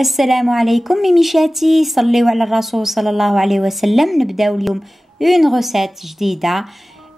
السلام عليكم ميميشاتي صليوا على الرسول صلى الله عليه وسلم. نبداو اليوم une recette جديدة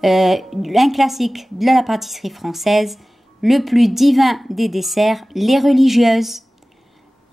un classique de la pâtisserie française le plus divin des desserts les religieuses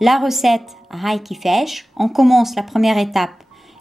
la recette هاي كيفاش on commence la première étape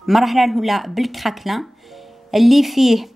المرحله الاولى بال craquelin اللي فيه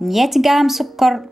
100 غرام سكر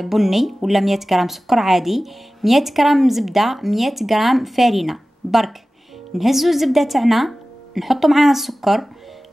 بني ولا 100 غرام سكر عادي 100 غرام زبده 100 غرام فرينه برك نهزو الزبدة تاعنا نحطو معاها السكر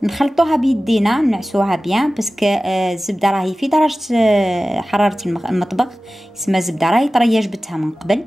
نخلطوها بيدينا نعسوها bien parce que آه، الزبدة راهي في درجة آه، حرارة المطبخ يسمى الزبده راهي طريه جبتها من قبل.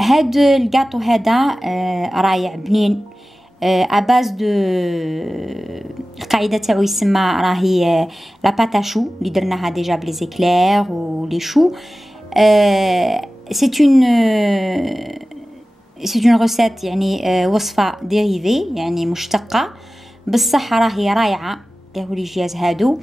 هاد الكاطو هذا آه، رايع بنين à base de القاعدة تاعو يسمى راهي la pâte à choux اللي درناها déjà ب les éclairs و les choux c'est une c'est une recette يعني وصفة dérivée يعني مشتقة. بصح راهي رايعه les religieuses هادو.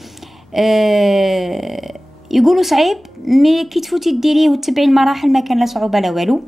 يقولوا صعيب mais كي تفوتي ديريه وتبعي المراحل ما كان لا صعوبة لا والو.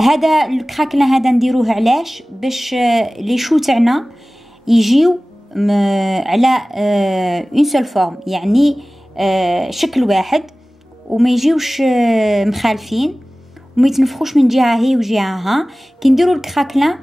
هذا ال craquelin هذا نديروه علاش؟ باش les choux تاعنا يجيو على une seule forme يعني شكل واحد وما يجيوش مخالفين. وما يتنفخوش من جهه هي وجهه كي نديرو ال craquelin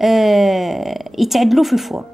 آه يتعدلوا في ال four.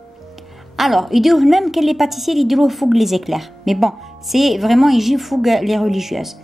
alors يديروه même كاين les pâtissiers يديروه فوق les éclairs mais bon c'est vraiment يجي فوق les religieuses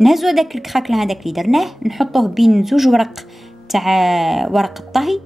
نهزو هذاك ال craquelin هذاك اللي درناه نحطوه بين زوج ورق تاع ورق الطهي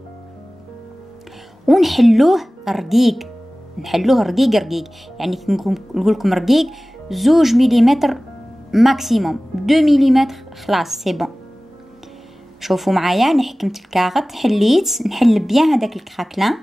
ونحلوه رقيق. نحلوه رقيق رقيق. يعني نقول لكم رقيق زوج مليمتر maximum deux millimètres خلاص c'est bon شوفوا معايا أنا حكمت الكاغط حليت نحل bien هذاك ال craquelin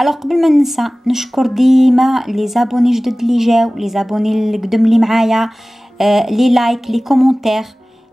alors قبل ما ننسى نشكر ديما les abonnés جدد اللي جاو les abonnés القدم اللي معايا آه les likes les commentaires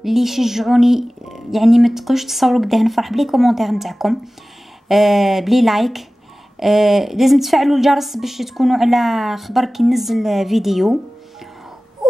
اللي يشجعوني يعني ما تقوش تصوروا قداه نفرح ب les commentaires نتاعكم آه ب les likes. آه لازم تفعلوا الجرس باش تكونوا على خبر كي ننزل فيديو.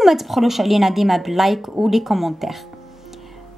وما تبخلوش علينا ديما بال like و les commentaires.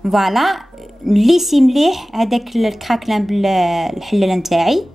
voilà نليسي مليح هذاك ال craquelin بالحلال نتاعي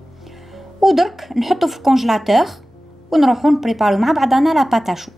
ودرك نحطو في ال congélateur ونروحو نبريباريو مع بعضنا la pâte à choux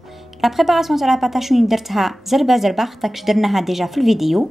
la préparation تاع la pâte à choux درتها زربه زربه خاطرش درناها déjà في الفيديو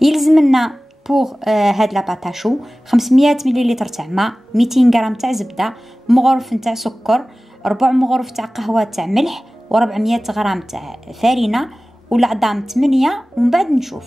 يلزم لنا pour آه هاد la pâte à choux 500 مليلتر تاع ماء 200 غرام تاع زبده مغرف نتاع سكر ربع مغرف تاع قهوه تاع ملح و400 غرام تاع فرينه والعظام 8 ومن بعد نشوف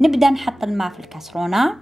نبدا نحط الماء في الكاسرونة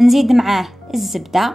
نزيد معاه الزبدة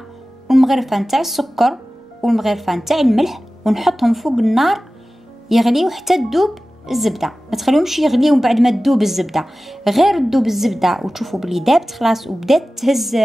والمغرفة نتاع السكر والمغرفة نتاع الملح ونحطهم فوق النار يغليو حتى تذوب الزبدة. ما تخليهمش يغليو بعد ما تذوب الزبدة. غير تذوب الزبدة وتشوفوا بلي دابت خلاص وبدات تهز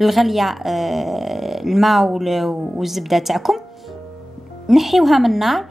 الغلية آه، الماء والزبدة تاعكم. نحيوها من النار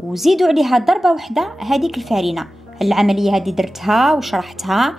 وزيدوا عليها ضربة واحدة هذيك الفارينة. العملية هذه درتها وشرحتها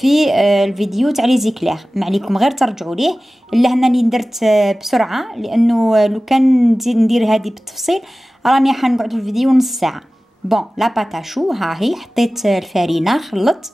في آه، الفيديو تاع les éclairs ما عليكم غير ترجعوا ليه إلا هناني درت آه، بسرعة لأنه لو كان ندير هذه بالتفصيل راني حنقعد الفيديو نص ساعة. bon la pâte à choux ها هي حطيت الفارينه خلط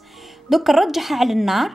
دوك نرجعها على النار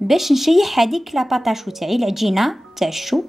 باش نشيح هذيك la pâte à choux تاعي العجينة تاع الشو.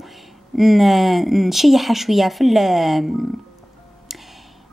نشيحها شوية في ال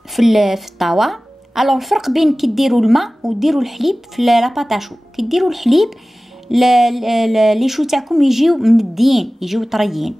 في في الطاوة. alors الفرق بين كي ديروا الماء وديروا الحليب في la pâte à choux كي ديروا الحليب les choux تاعكم يجيو منديين يجيو طريين.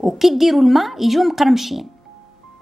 وكي ديروا الماء يجيو مقرمشين.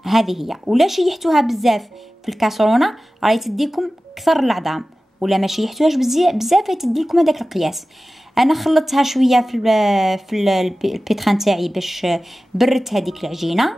هذه هي. ولا شيحتوها بزاف في الكاسرونة راهي تديكم كثر العظام. ولا ما شيحتوهاش بزاف تديكم هذاك القياس. أنا خلطتها شوية في في ال pétrin تاعي باش برت هذيك العجينة.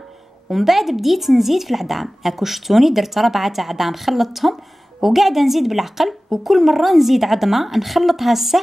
ومن بعد بديت نزيد في العظام. هاكو شتوني درت ربعة عظام خلطتهم وقاعدة نزيد بالعقل وكل مرة نزيد عظمة نخلطها السه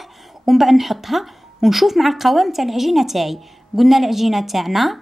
ومن بعد نحطها ونشوف مع القوام تاع العجينة تاعي. قلنا العجينة تاعنا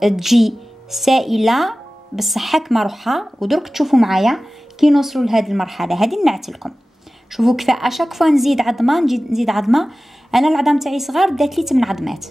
تجي سائلة بصح ما روحها ودرك تشوفوا معايا كي نوصلوا لهذه المرحلة. هذه نعتلكم شوفوا كيف أشاك فوا نزيد عظمة نزيد عظمة. أنا العظام تاعي صغار دات لي 8 عظمات.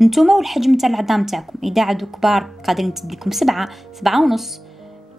نتوما والحجم تاع العظام تاعكم. إذا عدو كبار قادرين تديكم سبعة سبعة ونص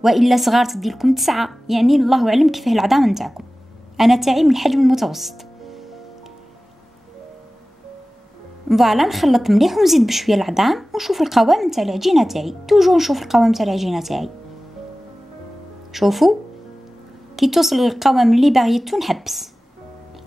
وإلا صغار تديلكم تسعة. يعني الله اعلم كيفاه العظام نتاعكم. أنا تاعي من الحجم المتوسط. فوالا نخلط مليح ونزيد بشوية العظام ونشوف القوام نتاع العجينة تاعي. توجو نشوف القوام نتاع العجينة تاعي. شوفوا كي توصل للقوام اللي باغيتو نحبس.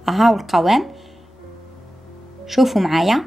هاو القوام شوفوا معايا.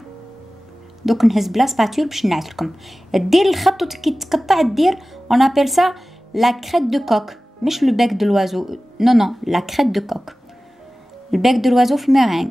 دوك نهز ب la spatule باش نعتلكم دير الخط وكي تقطع دير on appelle ça la crête de coq مش le bec de l'oiseau non non la crête de coq ال bec de l'oiseau في الميرينغ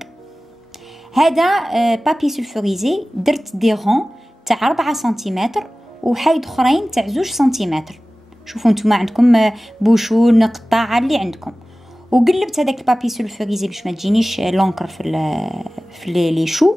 هذا papier sulfurisé درت des ronds تاع 4 سنتيمتر وحايد أخرين تاع 2 سنتيمتر. شوفوا نتوما عندكم بوشون قطاعه اللي عندكم. وقلبت هذاك ال papier sulfurisé باش ما تجينيش l'encre في في les choux.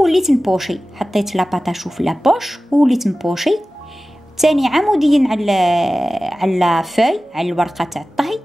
وليت نبوشي حطيت la pâte à choux في la poche وليت نبوشي تاني عموديا على على فاي على الورقة تاع الطهي.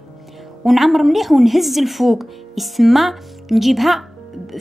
ونعمر مليح ونهز الفوق. يسمى نجيبها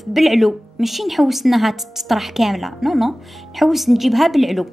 بالعلو. ماشي نحوس إنها تطرح كاملة. non non. نحوس نجيبها بالعلو.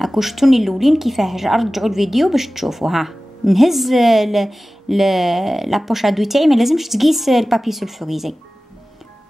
هاكو شتوني الأولين كيفاه. ارجعوا الفيديو باش تشوفوا ها. نهز la poche à douille تاعي. ما لازمش تقيس ال papier sulfurisé.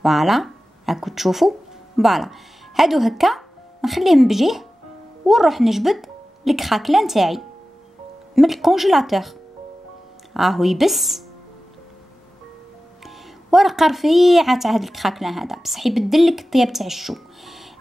voilà. هاكو تشوفوا voilà. هادو هكا نخليهم بجيه ونروح نجبد ال craquelin نتاعي من ال congélateur. راهو يبس. ورقة رفيعة تاع هاد ال craquelin هذا بصح يبدل لك الطياب تاع ال chou.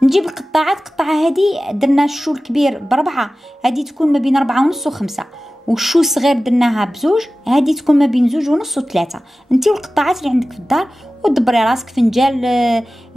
نجيب القطاعات. قطعه هذه درنا ال chou الكبير بربعة. هذه تكون ما بين ربعة ونص وخمسة. وال chou الصغير درناها بزوج هذه تكون ما بين زوج ونص وثلاثة. انت والقطاعات اللي عندك في الدار ودبري راسك فنجال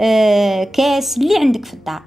آه، كاس اللي عندك في الدار.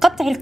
قطعي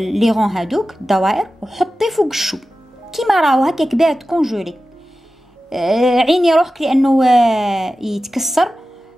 لي غون هادوك الدوائر وحطي فوق ال chou. كيما راهو هكا كبير تكونجوري آه، عيني روحك لأنه آه، يتكسر.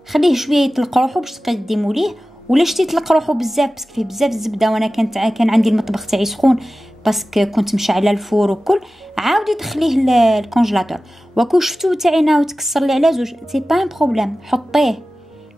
خليه شوية يطلق روحو باش تقدموا ليه. ولا شتي يطلق روحو بزاف parce que فيه بزاف الزبدة وأنا كانت كان عندي المطبخ تاعي سخون. parce que كنت مشعله ال four وكل عاودي دخليه ال congélateur. وكو شفتو تاعنا وتكسر لي على زوج c'est pas un problème حطيه.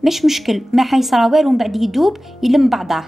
مش مشكل ما حيصرا والو من بعد يدوب يلم بعضاه.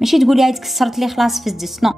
ماشي تقولي هاي تكسرت لي خلاص فزدت non.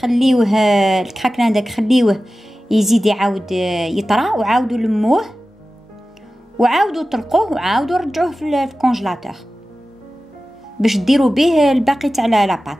خليوه ال craquelin داك خليوه يزيد يعاود يطرى وعاودوا لموه. وعاودوا طلقوه وعاودوا رجعوه في ال congélateur. باش ديروا به الباقي تاع la pâte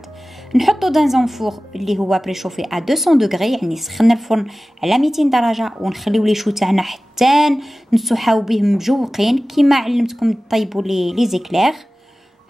نحطو dans un four اللي هو préchauffé à 200 دوغري يعني سخنا الفرن على 200 درجة ونخليو les choux تاعنا حتى نسحاو به مجوقين كيما علمتكم طيبوا لي les éclairs.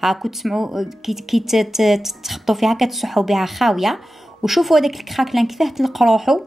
هاكو تسمعوا كي تحطوا فيها كتسحوا بها خاوية. وشوفوا هذاك ال craquelin كيفاه تلق روحو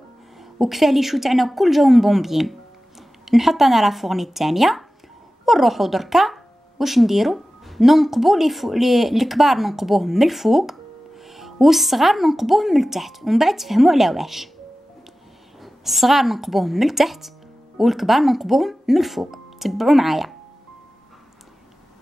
وكيفاه les choux تاعنا كل جاو مبومبيين نحط أنا la fournée الثانية ونروحو دركا. واش نديرو؟ ننقبو لي فو... لي الكبار ننقبوهم من الفوق والصغار ننقبوهم من التحت ومن بعد تفهموا على واش. الصغار ننقبوهم من التحت والكبار ننقبوهم من الفوق تبعوا معايا.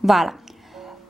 voilà.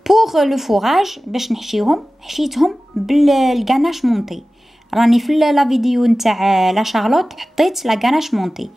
pour le fourrage باش نحشيهم حشيتهم بال ganache montée راني في la vidéo نتاع la charlotte حطيت la ganache montée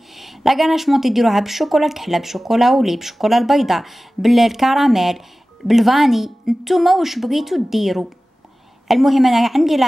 la ganache montée ديروها بالشوكولا الكحله بالشوكولا ولي بالشوكولا البيضاء بالكراميل. بال vanille نتوما واش بغيتو ديروا المهم أنا عندي لا,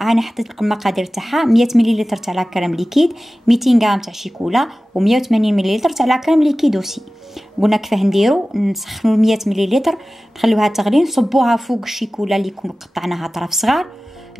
أنا حطيت المقادير تاعها 100 مليلتر تاع la crème liquide 200 غرام تاع شيكولا و180 مليلتر تاع la crème liquide aussi. قلنا كيفاه نديرو؟ نسخنوا 100 مليلتر نخليوها تغلي نصبوها فوق الشيكولا اللي كون قطعناها طرف صغار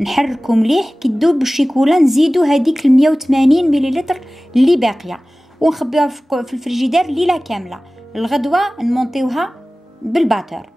نحركو مليح كي تذوب الشيكولا نزيدو هذيك ال 180 مليلتر اللي باقية. ونخبيوها في الفريجيدير ليلة كاملة. الغدوة نمونطيوها بال batteur.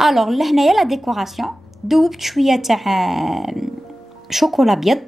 alors لهنايا la décoration ذوبت شوية تاع شوكولا ابيض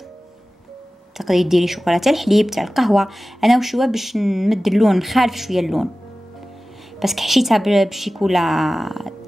تقدري ديري شوكولا تاع الحليب تاع القهوة. أنا وشويه باش نمد اللون نخالف شوية اللون. parce que حشيتها بالشيكولا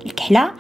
الكحلة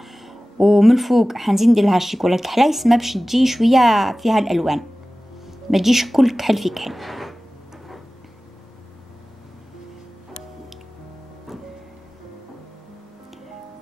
ومن الفوق حنزيد ندير لها الشيكولا الكحلة يسمى باش تجي شوية فيها الألوان. ما تجيش كل كحل في كحل.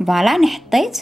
voilà أنا حطيت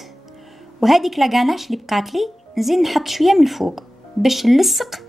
وهذيك la ganache اللي بقات لي نزيد نحط شوية من الفوق باش نلصق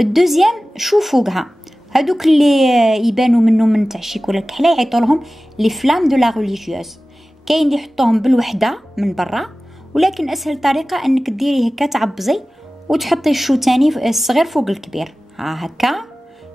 ال deuxième chou فوقها. هادوك اللي يبانوا منه من تاع الشيكولا الكحلة يعيطوا لهم les flammes de la religieuse كاين اللي يحطوهم بالوحدة من برا ولكن أسهل طريقة إنك ديري هكا تعبزي وتحطي ال chou تاني الصغير فوق الكبير. ها هكا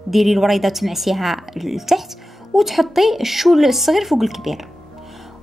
ديري الوريضه تمعسيها لتحت وتحطي ال chou الصغير فوق الكبير.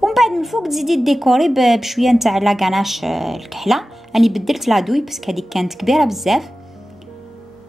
ومن بعد من فوق تزيدي ديكوري بشوية نتاع la ganache آه، الكحلة. راني بدلت la douille بس هذيك كانت كبيرة بزاف.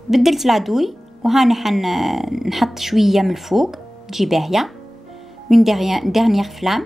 بدلت la douille وهاني حن نحط شوية من الفوق تجي باهيه من dernière flamme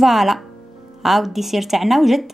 voilà هاو ال dessert تاعنا وجد.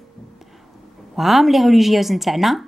وهام les religieuses نتاعنا.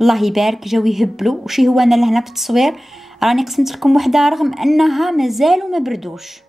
الله يبارك جاو يهبلوا وشي هو أنا لهنا في التصوير. راني قسمت لكم وحدة رغم أنها مازالوا ما بردوش.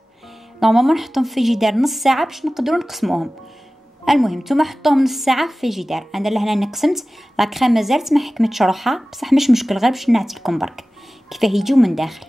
normalement نحطهم في جدار نص ساعة باش نقدروا نقسموهم. المهم نتوما حطوهم نص ساعة في جدار. أنا لهنا نقسمت. la crème مازالت ما حكمتش روحها. بصح مش مشكل غير باش نعطيكم برك. كيفاه يجيو من داخل.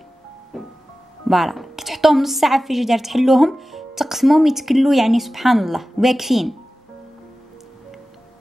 voilà. كي تحطوهم نص ساعة في جدار تحلوهم تقسموهم يتكلوا يعني سبحان الله. واقفين.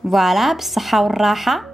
voilà بالصحة والراحة.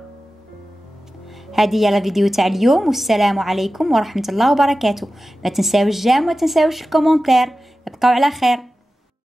هذه هي الفيديو تاع اليوم والسلام عليكم ورحمة الله وبركاته. ما تنساوش ال j'aime وما تنساوش ال commentaire. بقاو على خير.